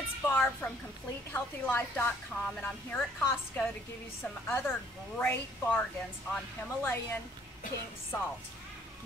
it's Barb from CompleteHealthyLife.com and I'm here at Costco to give you some other great bargains on Himalayan pink salt.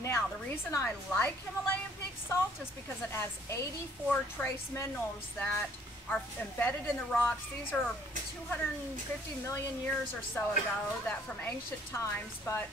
Now, the reason I like Himalayan pink salt is because it has 84 trace minerals that are embedded in the rocks. These are 250 million years or so ago that from ancient times, but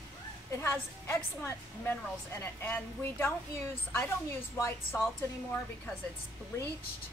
it has excellent minerals in it. And we don't use, I don't use white salt anymore because it's bleached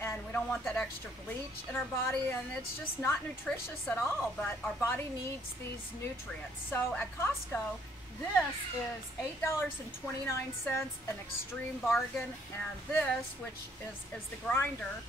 and we don't want that extra bleach in our body and it's just not nutritious at all, but our body needs these nutrients. So at Costco, this is $8.29, an extreme bargain, and this, which is, is the grinder,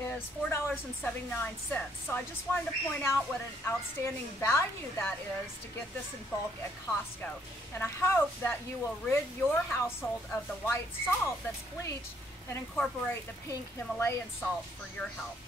is $4.79. So I just wanted to point out what an outstanding value that is to get this in bulk at Costco. And I hope that you will rid your household of the white salt that's bleached and incorporate the pink Himalayan salt for your health.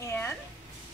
And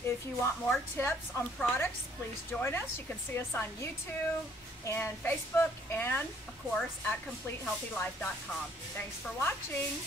if you want more tips on products, please join us. You can see us on YouTube and Facebook and, of course, at CompleteHealthyLife.com. Thanks for watching.